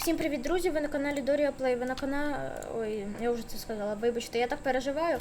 Всім привіт, друзі! Ви на каналі Дорія Плей. Ви на каналі. Ой, я вже це сказала, вибачте, я так переживаю.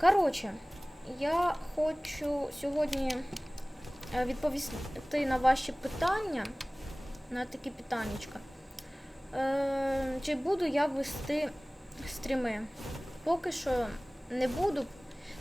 Коротше, я хочу сьогодні е, відповісти на ваші питання, на такі питаннячка. Е, чи буду я вести стріми? Поки що не буду.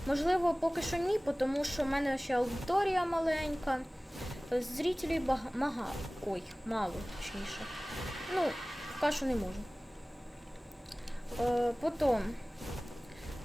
Можливо, поки що ні, тому що в мене ще аудиторія маленька. Зрителей бага... Ой, мало, точніше. Ну, що не можу. Е, потім.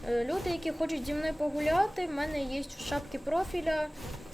Е, люди, які хочуть зі мною погуляти, в мене є в шапці профіля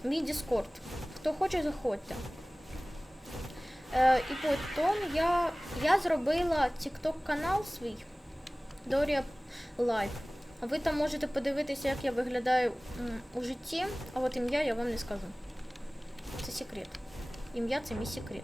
мій Discord. Хто хоче, заходьте. Е, і потім я, я зробила TikTok канал свій Дорія Live. Ви там можете подивитися, як я виглядаю у житті, а от ім'я я вам не скажу. Це секрет. Ім'я це мій секрет.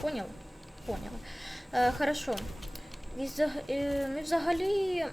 Поняли? Поняли. Е, хорошо. І е, взагалі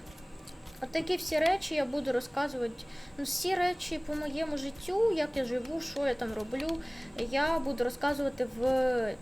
такі всі речі я буду розказувати. Ну, всі речі по моєму життю, як я живу, що я там роблю, я буду розказувати в е,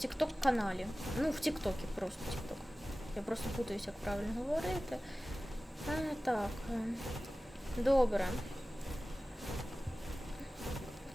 TikTok каналі. Ну, в TikTok, просто TikTok. Я просто путаюсь, як правильно говорити. Е, так. е, Добре.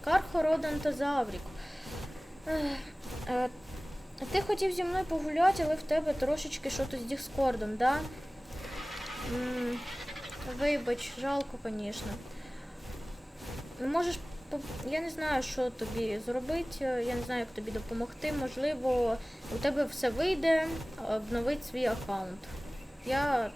Кархородонтозаврік. Ех, е, Ти хотів зі мною погуляти, але в тебе трошечки щось з Діскордом, да? М, Вибач, жалко, звісно. Можеш, я не знаю, що тобі зробити, я не знаю, як тобі допомогти. Можливо, у тебе все вийде обновити свій аккаунт. Я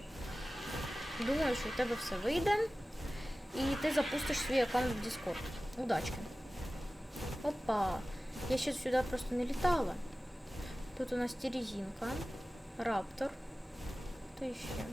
думаю, що у тебе все вийде. І ти запустиш свій аккаунт в Discord. Удачки. Опа. Я ще сюди просто не літала. Тут у нас терезинка, раптор. Що ще?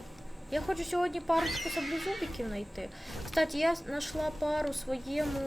Я хочу сьогодні парочку саблезубиків знайти. Кстати, я знайшла пару своєму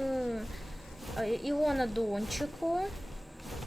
е, ігонодончику.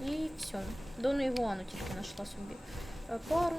І все. Дону ігуану тільки знайшла собі е, пару.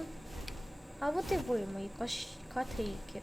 А от і ви, мої каш... котрійки.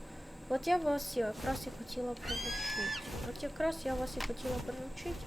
От я вас якраз і хотіла приручити. От якраз я вас і хотіла приручити.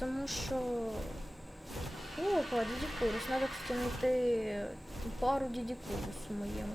Тому що. Опа, діді Курус. Кстати, знайти пару діді Курусу моєму.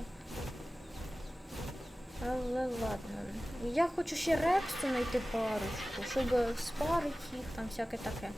Але ладно. Я хочу ще Рексу знайти парочку, щоб спарити їх, там всяке таке.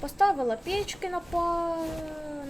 Поставила печки на па...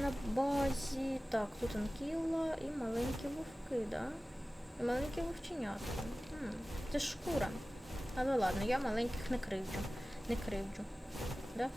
на базі. Так, тут анкіла і маленькі вовки, да? І маленькі вовченятка. М, Це ж шкура. Але ладно, я маленьких не кривджу. Не кривджу. Да?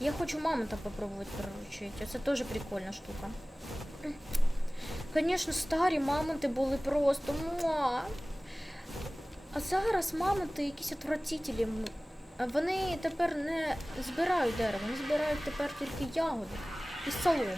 Я хочу мамонта попробувати приручити. Це теж прикольна штука. Звісно, старі мамонти були просто муа. А зараз мамонти якісь отвратителі. Вони тепер не збирають дерево, вони збирають тепер тільки ягоди і солому.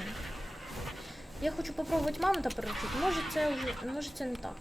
Я хочу попробувати мамонта приручити. Може це вже може це не так.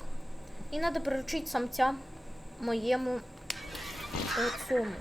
І треба приручити самця моєму цьому.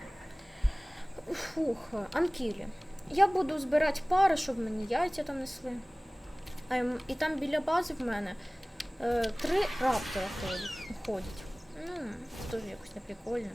Фух, анкілі. Я буду збирати пари, щоб мені яйця там несли. І там біля бази в мене е, три раптора ходять. Ну, це теж якось неприкольно.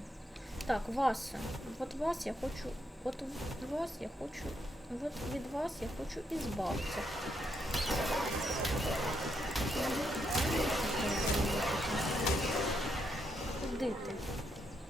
Так, вас. От вас я хочу. От вас я хочу. От від вас я хочу ізбавитися. Куди?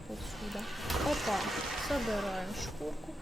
От сюди. Опа. Собираємо шкурку.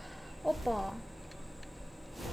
Опа.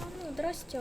А, ну, здрастя.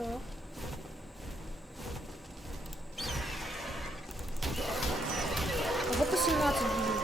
Або по 17 б'ють.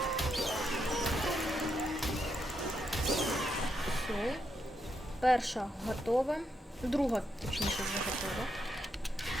Все. Перша готова. Друга, точніше, вже готова.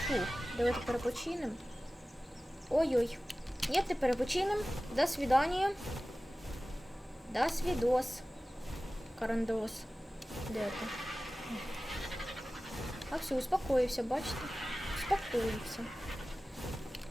Фух, давайте перепочинемо. Ой-ой. Ні, не перепочинемо. До свидания. До свідос. Карандос. Де ти? А все, успокоївся, бачите? Успокоївся.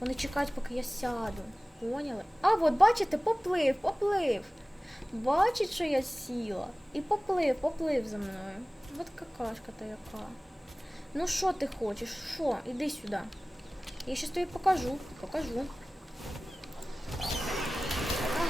Вони чекають, поки я сяду. Поняли? А, от бачите, поплив, поплив. Бачить, що я сіла. І поплив, поплив за мною. От какашка то яка. Ну що ти хочеш? Що? Іди сюди. Я щас тобі покажу. Покажу.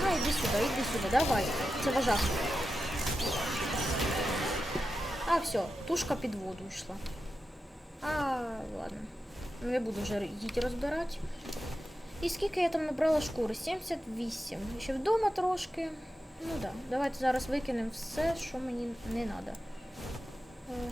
Ага, іди сюди, іди сюди, давай. Це. А, все, тушка під воду йшла. А, ладно. Не буду вже її розбирати. І скільки я там набрала шкури? 78. Ще вдома трошки. Ну да. Давайте зараз викинемо все, що мені не треба.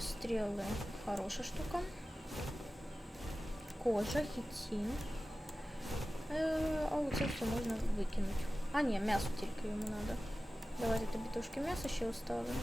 Стріли. Хороша штука. Кожа, хітін. Е, а оце все можна викинути. А, ні, м'ясо тільки йому треба. Давайте тобі трошки м'яса ще оставимо.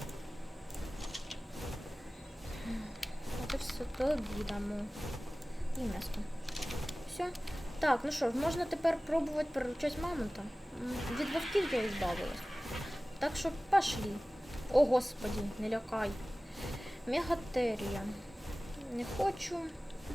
А це все тобі дамо. І м'ясо. Все. Так, ну що ж, можна тепер пробувати приручати мамонта. Від вовків я ізбавилась. Так що пошли. О, господі, не лякай. Мегатерія. Не хочу.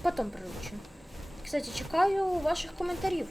Потім приручу. Кстати, чекаю ваших коментарів.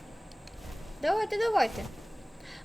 Давайте, давайте.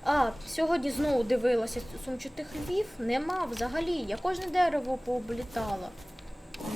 А, сьогодні знову дивилася сумчатих львів. Нема взагалі. Я кожне дерево пооблітала.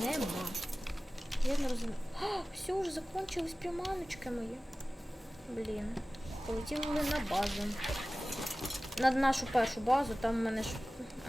Нема. Я не розумію. А, все, вже закончились приманочки мої. Блін. Полетіли на базу. На нашу першу базу, там в мене ж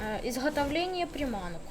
е, ізготовлення приманок.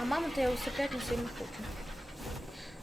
А маму то я усипять не сильно хочу.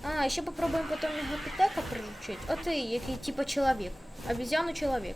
А, ще попробуємо потім його питека приручити. А ти, який типа чоловік. Обезьяну чоловік.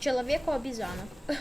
Чоловіку обезьяна.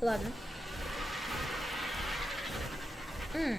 Ладно. М.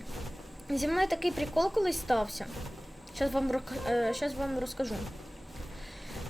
Зі мною такий прикол колись стався. Зараз вам, е, вам розкажу.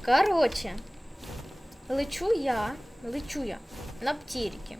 Короче, лечу я, лечу я на птірки.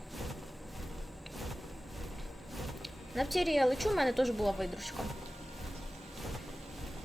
На птірі я лечу, в мене теж була видручка.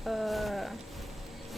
Е,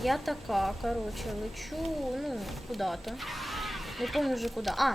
я така, короче, лечу, ну, куда-то. Не помню вже куди. А,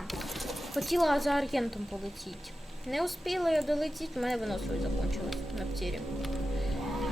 хотіла за аргентом полетіти. Не успіла я долетіти, в мене виносливість закончилась на птірі.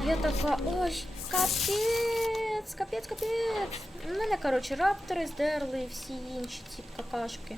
Я така, ой, капець, капець, капець. У мене, коротше, раптори здерли і всі інші ці какашки.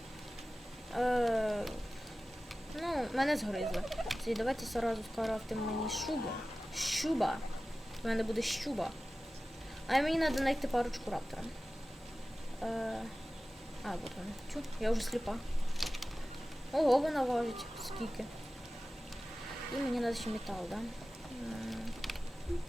Е, ну, мене згризли. Тоді давайте сразу скарафтимо мені шубу. Щуба. У мене буде щуба. А мені треба знайти парочку раптора. Е, а, вот вона. Чу, я вже сліпа. Ого, вона важить. Скільки. І мені треба ще метал, да? М.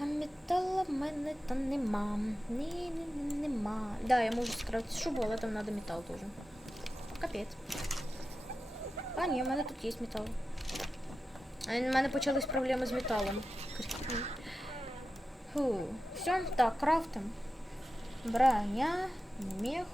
А металу в мене там нема. Ні, ні, ні, нема. Да, я можу скрафтити шубу, але там треба метал теж. Капець. А, ні, в мене тут є метал. А в мене почались проблеми з металом. Фу. Все, так, крафтим. Броня, мех.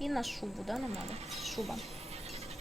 І на шубу, да, нам надо? Шуба.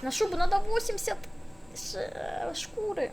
На шубу надо 80 ш- шкури.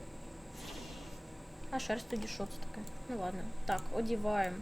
А шерсть тоді що це таке? Ну ладно. Так, одіваємо.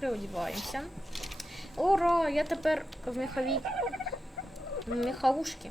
Приодіваємося. Ура! Я тепер в меховій. В меховушці.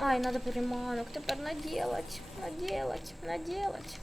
Ай, надо приманок тепер наделать. Наделать, наделать.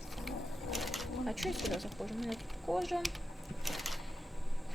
А что я сюда захожу? У мене тут кожа.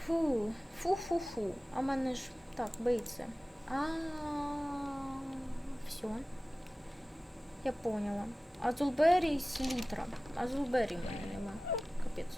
Фу, фу-фу-фу. А мене ж. Так, бийце. А, все. Я поняла. Азулбері селітра. Азулбері в мене нема. Капець.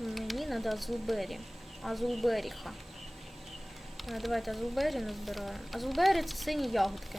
Мені треба азулбері. Азулберіха. А, давайте азулбері назбираємо. Азулбері це сині ягодки.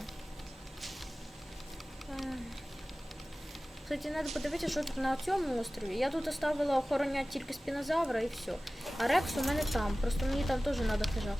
Кстати, треба подивитися, що тут на цьому острові. Я тут оставила охороняти тільки спінозавра і все. А Рекс у мене там. Просто мені там теж треба хижак.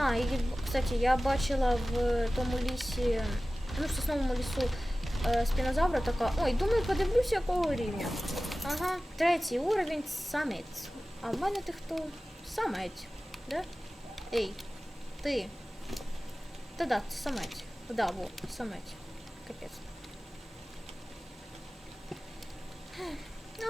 А, і, кстати, я бачила в тому лісі, ну, в сосновому лісу е, спінозавра така. Ой, думаю, подивлюся, якого рівня. Ага, третій уровень самець. А в мене ти хто? Самець. Да? Ей, ти. Та да, це самець. Да, во, самець. Капець.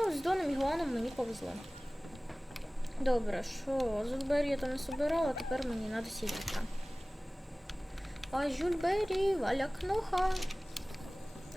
Ось з Доном і Гуаном мені повезло. Добре, що, Жульбері я там не собирала, тепер мені треба сідати. А Жульбері, валя кноха.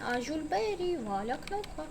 А Жульбері, валя кноха.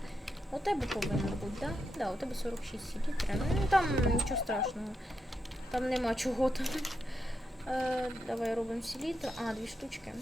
У тебе повинно бути, да? Да, у тебе 46 сідіть. Ну там нічого страшного. Там нема чого там. Е, давай робимо селітр. А, дві штучки.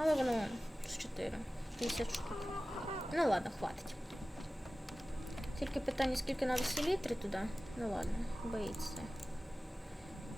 Але воно з 4. 50 штук. Ну ладно, хватить. Тільки питання, скільки треба селітри туди. Ну ладно, боїться.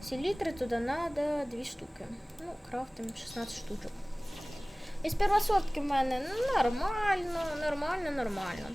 Селітри туди треба 2 штуки. Ну, крафтим 16 штучок. Із первосортки в мене ну, нормально, нормально, нормально.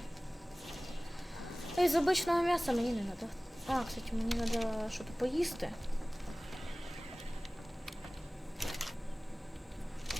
А із обичного м'яса мені не треба. А, кстати, мені треба щось поїсти.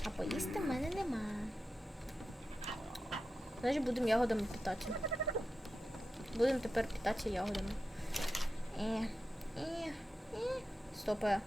А поїсти в мене нема. Значить, будемо ягодами питатися. Будемо тепер питатися ягодами. І, і, і. Стопе.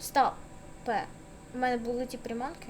Стопе. У мене були ті приманки.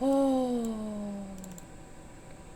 О.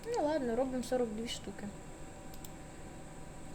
Ну ладно, робимо 42 штуки.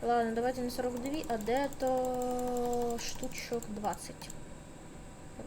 Ладно, давайте не 42, а де то штучок 20.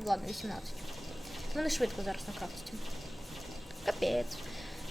Ладно, 18. Ну не швидко зараз накрафтити. Капець.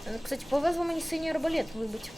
Е, Кстати, повезло мені синій арбалет вибити.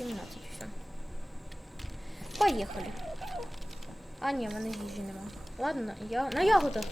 І 18, все. Поїхали. А, ні, в мене їжі нема. Ладно, я... на ягодах.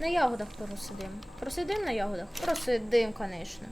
На ягодах просидим. Просидим на ягодах? Просидим, конечно.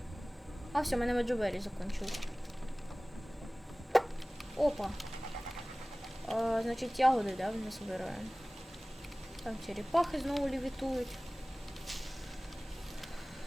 А все, мене меджувері закончилось. Опа. А, значить, ягоди, да, ми збираємо. Там черепахи знову лівітують.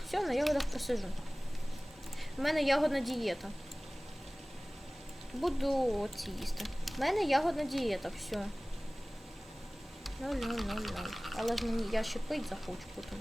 Все, на ягодах просижу. У мене ягодна дієта. Буду оці їсти. У мене ягодна дієта, все. Ну. Але ж мені я ще пить захочу потім.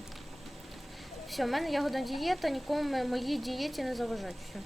Все, в мене ягодна дієта, нікому моїй дієті не заважать. Все.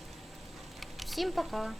Всім пока.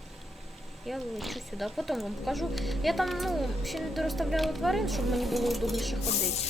Я лечу сюди. Потім вам покажу. Я там, ну, ще не дорозставляла тварин, щоб мені було удобніше ходити.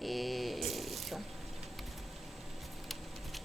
І все.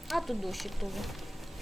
А тут дощик теж.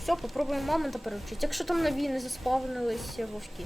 Все, попробуємо мамонта перевчити. Якщо там нові не заспавнились вовки.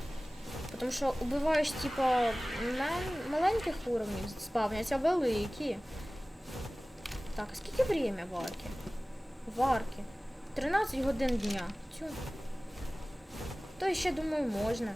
Тому що убиваєш, типа, на маленьких уровнів спавняться великі. Так, а скільки время варки? Варки. 13 годин дня. Тю. То ще, думаю, можна.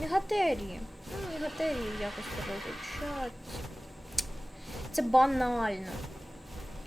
Мегатерії. Ну, мегатерії якось переключать. Це банально.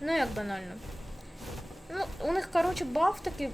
Ну як банально? Ну, у них, коротше, баф такий,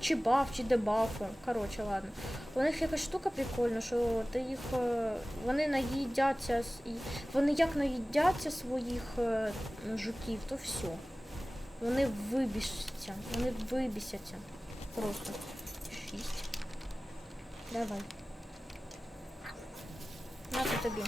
чи баф, чи дебаф. Коротше, ладно. У них якась штука прикольна, що ти їх. е, Вони наїдяться, вони як наїдяться своїх е, жуків, то все. Вони вибісяться. Вони вибісяться. Просто. Шість. Давай. На тобі.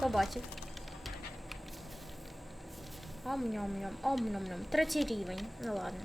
Побачив. Ам-ням-ням, ам-ням-ням. Третій рівень. Ну ладно.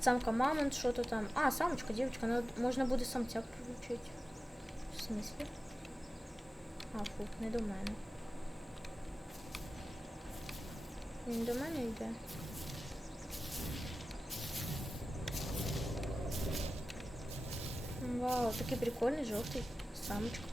Самка мамонт, що то там. А, самочка, дівчинка, ну, можна буде самця приручити. В смислі? А, фу, не до мене. Він до мене йде. Вау, такий прикольний жовтий самочка.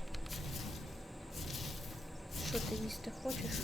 Що ти їсти хочеш?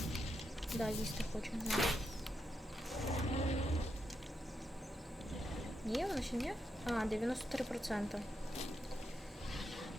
Да, їсти хочу, знаю. Ні, воно ще ні? А, 93%.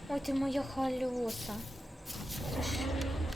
Ой, ти моя халюса.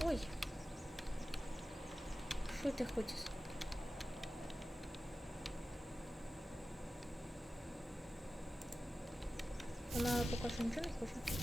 Ой. Що ти хочеш? Поки нічого не хоче.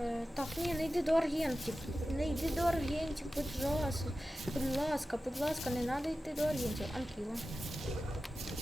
Е, так, ні, не йди до аргентів. Не йди до аргентів, будь ласка. Будь ласка, будь ласка, не треба йти до аргентів. Анкіла.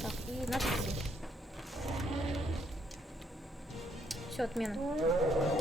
Так, і наш тобі. Все, отмена.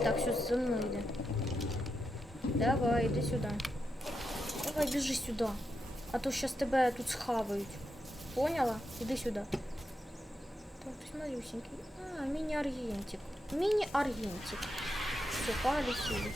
Так, все, за мной иди. Давай, иди сюда. Давай, бежи сюда. А то сейчас тебя тут схавают. Поняла? Иди сюда. Так, ты малюсенький. А, мини-аргентик. Мини-аргентик. Все, полетели.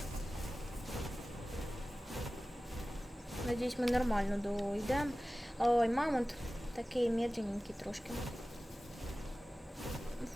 Надеюсь, мы нормально дойдем. Ой, мамонт такий медленненький трошки.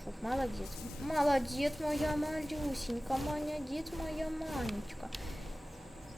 Фу, молодец. Молодец, моя малюсенька, молодец, моя манечка.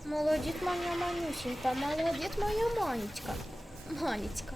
Молодец, моя манюсенька, молодец, моя манечка. Манечка.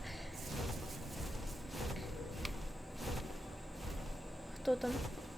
Кто там?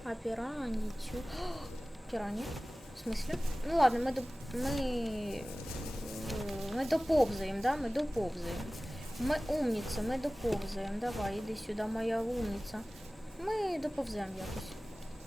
А, пираньи. чё? Пираньи? В смысле? Ну ладно, мы, доп... мы... э, мы доползаем, да? Мы доползаем. Мы умница, мы доповзаємо. Давай, іди сюди, моя умниця. Ми доповземо якось.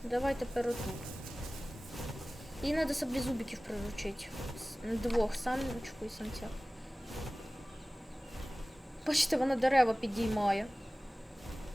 Давай тепер отут. І треба собі зубиків приручити. С- Двох, самочку і самця. Бачите, вона дерева підіймає.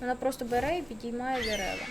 Вона просто бере і підіймає дерева.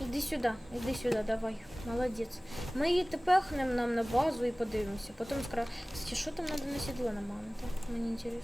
Іди сюди, іди сюди, давай. Молодець. Ми її тепехнемо нам на базу і подивимося. Потім скажу, кстати, що там треба на сідло на мамонта? Мені цікаво.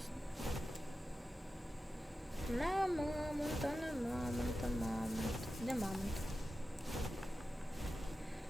На мамонта, на мамонта, мамонт. Де мамонт?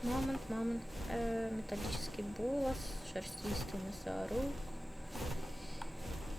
Мамонт, мамонт. Э, металлический волос, шерстистый носорог.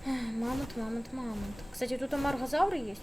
Эх, Мамонт, мамонт, мамонт. Кстати, тут амаргозавры есть.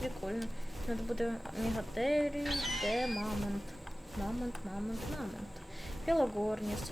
Прикольно. Надо буде мегатерий, де мамонт. Мамонт, мамонт, мамонт. Пелагорніс.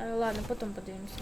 Е, ладно, потім подивимося.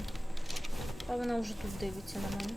А вона вже тут дивиться на мене.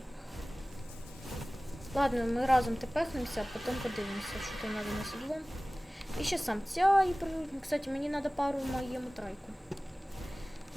Ладно, ми разом тепехнемося, а потім подивимося, що там надо на седло. І ще самця і приручник. Кстати, мені треба пару в моєму трайку.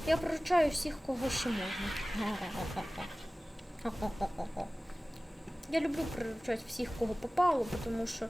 Я приручаю всіх, кого ще можна. Я люблю приручати всіх, кого попало, тому що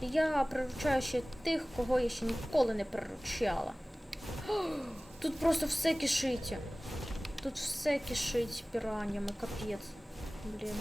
я приручаю ще тих, кого я ще ніколи не приручала. Тут просто все кишить. Тут все кишить піраннями, капець. Блін.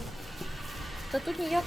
Та тут ніяк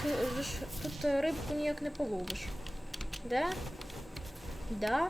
тут е, рибку ніяк не половиш. Да? Да?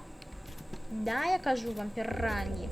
Да, я кажу вам, піранні.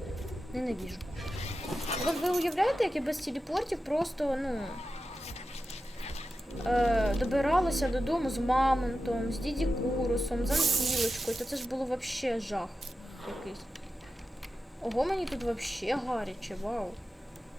Ненавижу. Ви, ви уявляєте, як я без телепортів просто, ну. Е, добиралася додому з мамонтом, з діді Курусом, з Анкілочкою. То це ж було вообще жах якийсь. Ого, мені тут вообще гаряче, вау.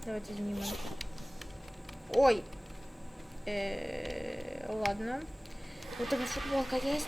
Давайте знімемо. Ой. Е, ладно. У тебе футболка есть?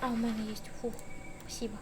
А, у мене есть. Фух, спасибо.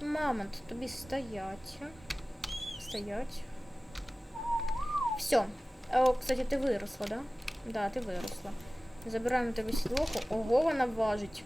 Мамонт, тобі стоять. Стоять. Все. О, кстати, ти виросла, да? Да, ти виросла. Забираємо тебе сідлоху. Ого, вона важить.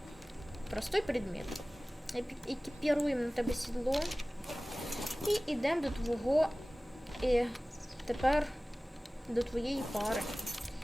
Простой предмет. Екіпіруємо на тебе сідло. І йдемо до твого. І тепер до твоєї пари.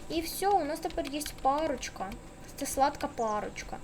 І все, у нас тепер є парочка. Це сладка парочка.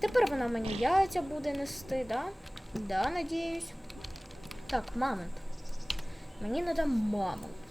Тепер вона мені яйця буде нести, да? Да, надіюсь. Так, мамонт. Мені треба мамонт.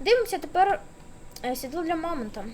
Дивимося тепер е, сідло для мамонта.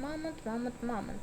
Мамонт, мамонт, мамонт.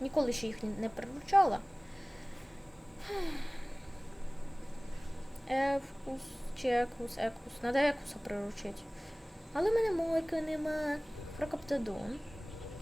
Ніколи ще їх не приручала. Евкус чи екус, екус. Надо екуса приручити. Але в мене мойки нема. Прокоптодон.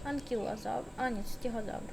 Анкілозавр. А, ні, стегозавр.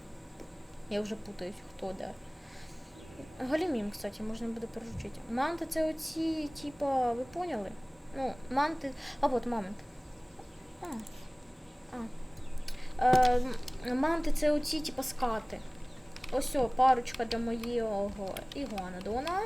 Я вже путаюсь, хто де. Галімім, кстати, можна буде приручити. Манти це оці, типа, ви поняли? Ну, манти. А от мамонт. Е, манти це оці, типа, скати. Ось о, парочка для моєго ігуанодона.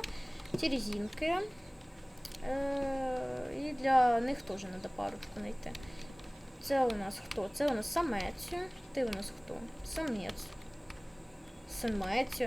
Ці резинки. Е, і для них теж треба парочку знайти. Це у нас хто? Це у нас самець. Ти у нас хто? Самець. Самець.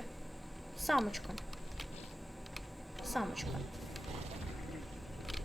Самочка. Самочка.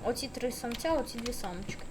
Оці три самця, оці дві самочки.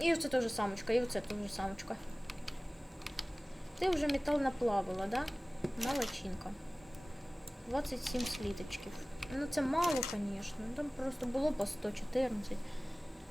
І оце теж самочка, і оце теж самочка. Ти вже метал наплавила, да? Молодчинка. 27 сліточків. Ну це мало, звісно. Там просто було по 114.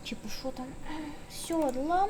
Типу, що там? Сьодла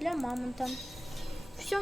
для мамонта. Все.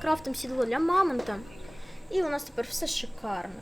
Крафтим сідло для мамонта. І у нас тепер все шикарно.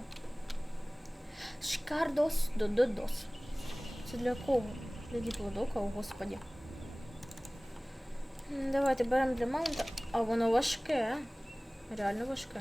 Шикардос дододос. Це для кого? Для діплодока, о господі. Давайте беремо для мамонта. А воно важке. Реально важке.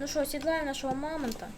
Ну що, сідлаємо нашого мамонта.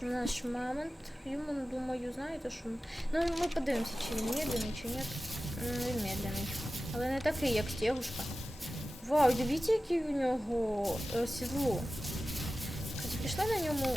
Наш мамонт. Йому, думаю, знаєте що? Ну, ми подивимося, чи він медленний, чи ні. Він медленний. Але не такий, як стягушка. Вау, дивіться, який у нього е, сідло. Пішли на ньому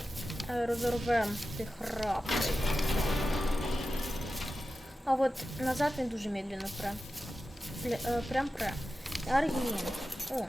е, розорвемо тих раптів. А от назад він дуже медленно пре. Е, Прям пре. Аргент. О.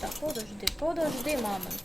Так, подожди, подожди, мамонт.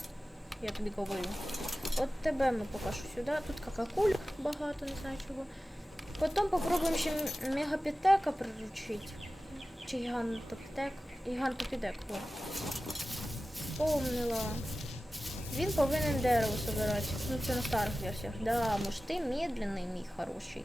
Я тобі говорю. От тебе ми покажу сюди. Тут какакуль багато, не знаю чого. Потім попробуємо ще мегапітека приручити. Чи гігантопітек. Гігантопітек, о. Помнила. Він повинен дерево собирати. Ну це на старих версіях. Да, може ти медленний, мій хороший.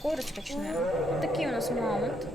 Скорость качнемо. Такий у нас мамонт.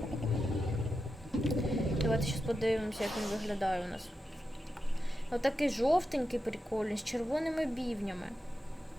Давайте зараз подивимося, як він виглядає у нас. Отакий жовтенький прикольний, з червоними бівнями.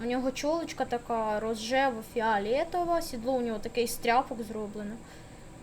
У нього чолочка така розжево фіолетова, сідло у нього таке з тряпок зроблене.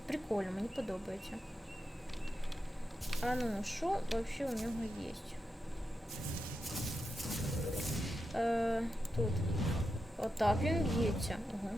Прикольно, мені подобається. А ну, що взагалі у нього є? Е, тут. Отак він б'ється. Ого.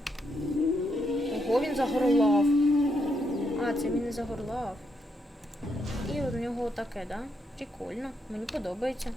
Ого, він загорлав. А, це він не загорлав. І у нього таке, да? Прикольно, мені подобається.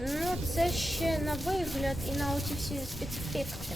Ну, це ще на вигляд і на оці всі спецефекти.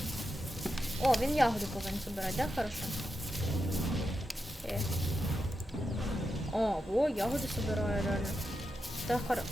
О, він ягоди повинен збирати, да? Хорошо. Е. О, во, ягоди собирає реально. Та хоро...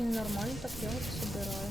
Він нормально так ягоди собирає.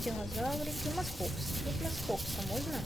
Стегозаврики, маскопс. Тут маскопса можна?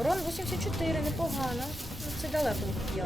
Урон 84, непогано. Ну, це далеко від.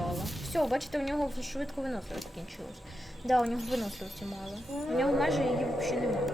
Все, бачите, у нього швидко виносливість закінчилась. Да, у нього виносливості мало. У нього майже її взагалі немає.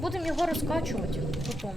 Будемо його розкачувати потім.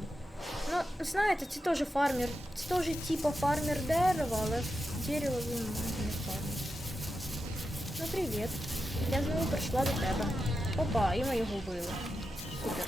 Ну, знаєте, це теж фармер. Це теж типа фармер дерева, але дерево він фармер. Ну привіт. Я знову прийшла до тебе. Опа, і ми його вбили. Супер.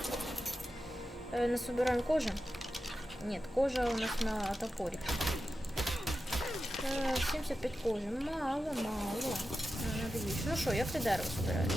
Е, не собираємо кожи. Нет, кожа у нас на топорик. Е, 75 кожи. Мало, мало. Е, Надо більше. Ну що, як ти дерево збираєш?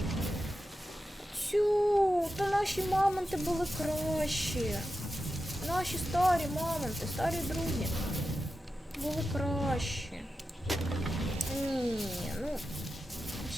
Тю, та наші мамонти були кращі. Наші старі мамонти, старі друзі. Були кращі.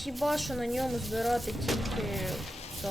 Хіба що на ньому збирати тільки все.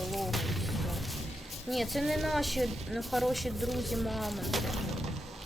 Ні, це не наші ну, хороші друзі мамонти.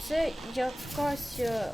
Це якась е,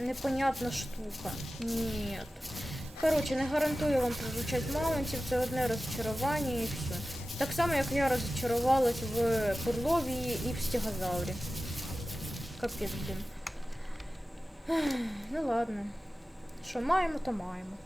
непонятна штука. Ні. Коротше, не гарантую вам приручати мамонтів, це одне розчарування і все. Так само, як я розчарувалась в Пурловії і в Стегозаврі. Капець, блін. Ну ладно. Що маємо, то маємо.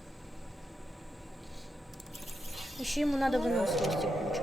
І ще йому треба виносливості кучу.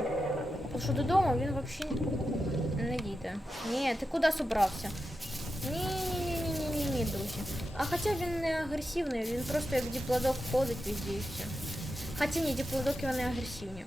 Тому що додому він взагалі не дійде. Ні, ти куди собрався? Ні-ні-ні-ні-ні, друзі. А хоча він не агресивний, він просто як діплодок ходить везде і все. Хоча ні, діплодоки вони агресивні.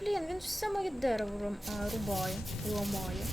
Блін, він все моє дерево ром- а, рубає і ламає.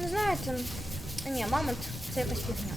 Ну знаєте, ні, мамонт це якась фігня.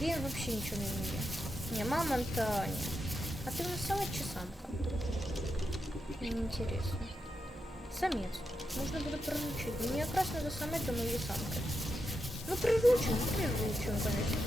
Він взагалі нічого не вміє. Ні, мамонт, а, ні. А ты у нас самец чи самка? Мне интересно. Самец. Нужно буде приручити. Мені якраз надо самець до моєї самки. Ну приручимо, приручимо, конечно.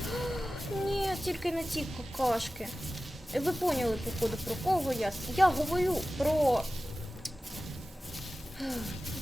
Ні, тільки не ці какашки. Ви поняли, походу, про кого я. Я говорю про.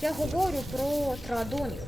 Я говорю про традонів.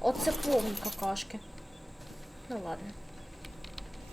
Оце повні какашки. Ну ладно.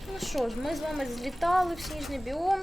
Ну що ж, ми з вами злітали в сніжний біом,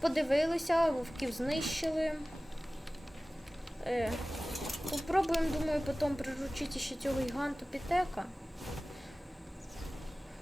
подивилися, вовків знищили. Е, попробуємо, думаю, потім приручити ще цього гіганту Пітека.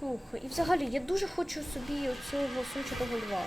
Фух, і взагалі я дуже хочу собі цього сумчатого льва.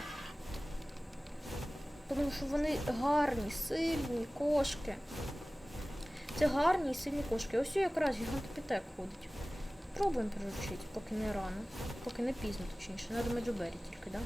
Тому що вони гарні, сильні кошки. Це гарні і сильні кошки. Ось якраз гігантопітек ходить. Пробуємо приручити, поки не рано. Поки не пізно, точніше. Надо меджубері тільки, да?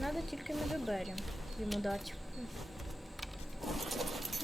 Надо тільки меджубері йому дати.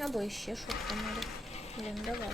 Або іще щось там надо. Блін, давай.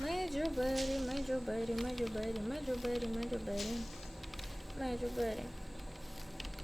Меджубері, меджубері, меджубері, меджубері, меджубері. Меджубері.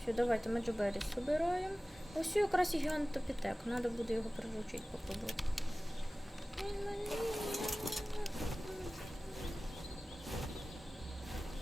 Все, давайте меджубері собираємо. Ось якраз і гігантопітек. Надо буде його приручити, попробувати.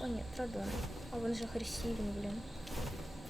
О, нет, традон. А вон же агрессивный, блин.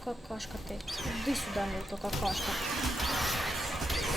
Какашка ты. Иди сюда, мелкая какашка.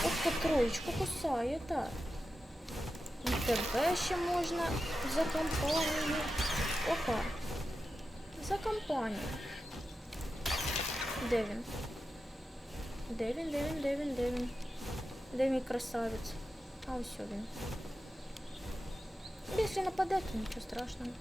От по троечку кусає, так. І тебе ще можна за компанію. Опа. За компанію. Де він? Де він, де він, де він, де він? Де мій красавець? А ось він. Если нападать, то ничего страшного.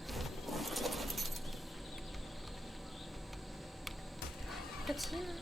Катина.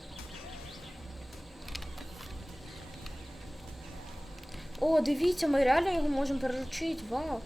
О, дивіться, ми реально його можемо приручити. Вау.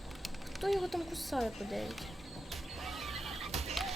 Хто його там кусає, подивіться?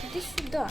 Іди сюди.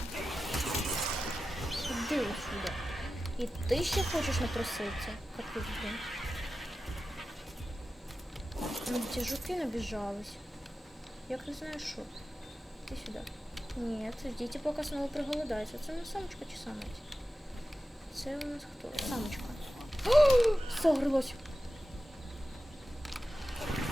Іди сюди. І ти ще хочеш напроситися? Капець, блін. Ці жуки набіжались. Як не знаю що. Іди сюди. Ні, це діти поки знову приголодаються. Це не самочка чи самець? Це у нас хто? Самочка. Согрилось.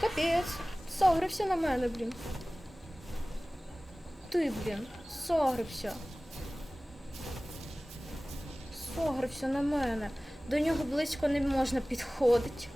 Капець. Согрився на мене, блін. Ти, блін, согрився. Согрився на мене. До нього близько не можна підходити.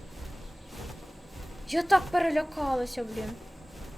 Я так перелякалася, блін.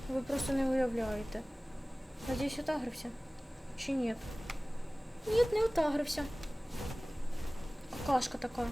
Ви просто не уявляєте. Надіюсь, отагрився? Чи ні? Ні, не отагрився. Какашка така.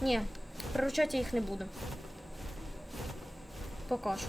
Ні, приручати я їх не буду. Пока що.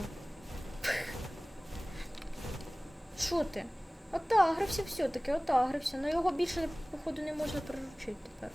Що ти? Отагрився все-таки, отагрився. Но його більше, походу, не можна приручити тепер.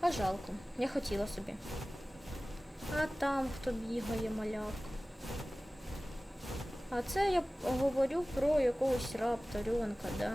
А жалко. Я хотіла собі. А там хто бігає, маляк. А це я говорю про якогось рапторенка, да?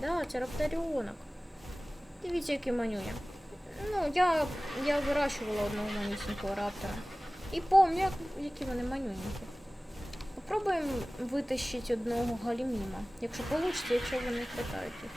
Да, це рапторенок. Дивіться, який манюня. Ну, я, я вирощувала одного манюсінького раптора. І помню, які вони манюнькі. Попробуємо витащити одного галіміма. Якщо вийде, якщо вони хватають їх.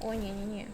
О, ні, ні, ні.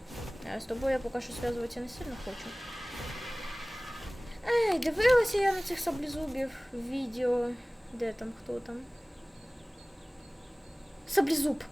З тобою я поки що зв'язуватися не сильно хочу. Ей, дивилася я на цих саблезубів в відео. Де там, хто там? Саблезуб!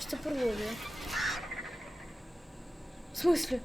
Чи це перловія? В смислі?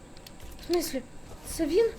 В смислі? Це він?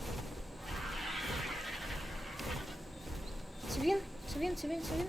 Це він? Це він, це він, це він?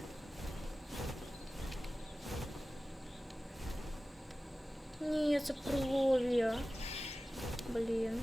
Ні, це перловія. Блін.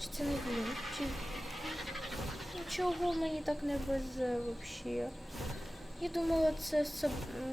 Чи це не він? Чи... Чого мені так не везе взагалі? Я думала, це саб...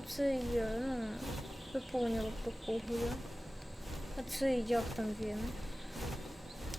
це я, ну, ви поняли. А це як там він?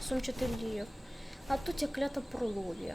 Сумчатий лів. А тут я клята пролов'я.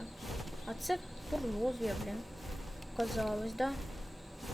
А це Пурлов'я, блін. Казалось, да?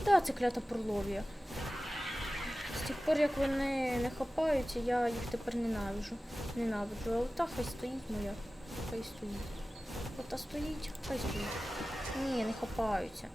Да, це клята Пурлов'я. Тих пор, як вони не хапаються, я їх тепер ненавиджу. Ненавиджу. А ота хай стоїть моя. Хай стоїть. Ота стоїть, хай стоїть. Ні, не хапаються.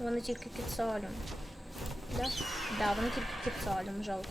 Вони тільки кицалем. Да? Да, вони тільки кицалем, жалко.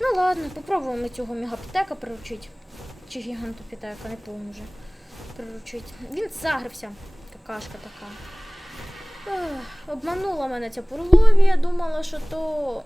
Ну ладно, попробуємо цього мегапітека приручити. Чи гігантопітека, не помню вже. Приручити. Він загрився. Какашка така. Обманула мене ця пурловія, думала, що то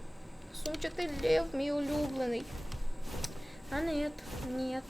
сумчатий лев, мій улюблений. А нет, нет.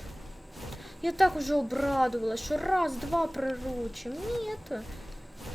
Я так уже обрадувалась, що раз-два приручим. Нет.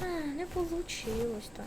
Ех, не получилось так.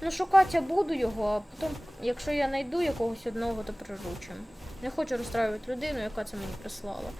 Ну, шукати я буду його, а потім, якщо я знайду якогось одного, то приручим. Не хочу розстраювати людину, яка це мені прислала.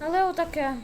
Але отаке.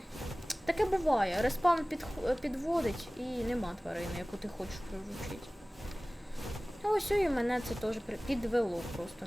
Таке буває. Респаун під, підводить і нема тварини, яку ти хочеш приручити. Ось і мене це теж підвело просто.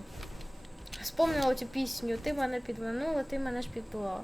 Спомнила цю пісню, ти мене підманула, ти мене ж підвела.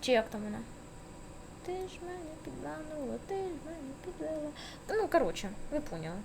Чи як там вона? Ти ж мене підманула, ти ж мене підвела. Ну, коротше, ви поняли.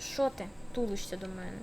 Що ти тулишся до мене?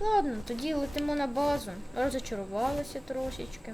Ладно, тоді летимо на базу. Розочарувалася трошечки.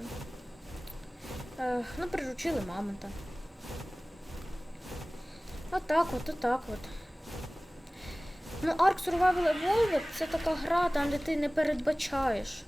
Ех, ну, приручили мамонта. Отак от, отак от. Ну, Ark Survival Evolved це така гра, там, де ти не передбачаєш.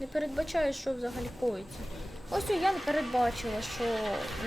Не передбачаєш, що взагалі коїться. Ось я не передбачила, що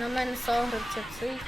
на мене сагрився цей.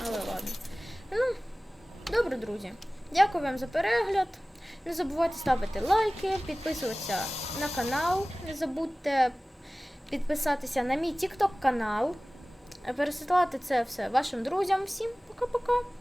Але ладно. Ну, добре, друзі. Дякую вам за перегляд. Не забувайте ставити лайки, підписуватися на канал. Не забудьте підписатися на мій TikTok канал. Пересилати це все вашим друзям. Всім пока-пока!